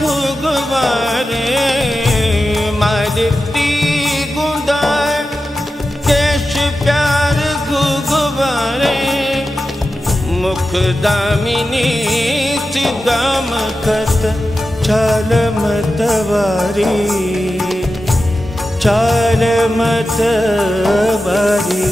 गुगवारे मारती गुंडार केश प्यार गुगवारे मुख दामिनी सिदाम खत चाल मतवारी चाल मतवारी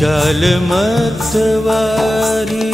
चाल मतवारी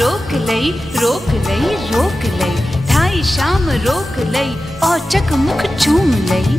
रोक लई रोक लई रोक लई। ढाई शाम रोक लई औचक मुख चूम लई।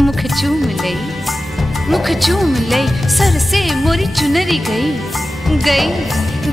मुख चूम लई, मुख चूम लई, सर से मोरी चुनरी गई। गई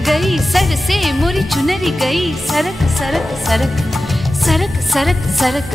गई, सर से मोरी चुनरी गई। सरक सरक सरक सरक सरक सरक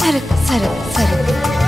सरक सरक सरक। काहे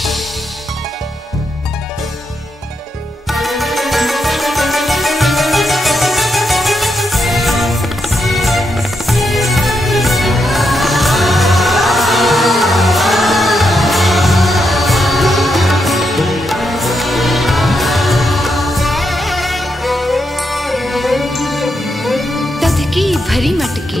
भरी मटकी,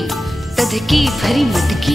दधकी भरी मटकी,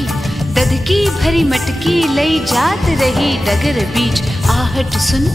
दधकी भरी मटकी लई जात रही डगर बीच आहट सुन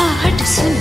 आहट सुन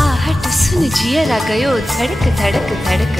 आहट सुन जियरा गयो धड़क धड़क धड़क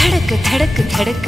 धड़क धड़क धड़क धड़क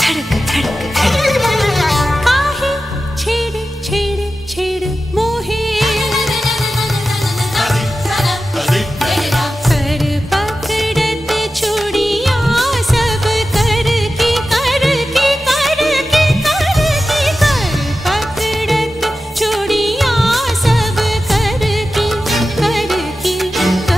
धड़क धड़क।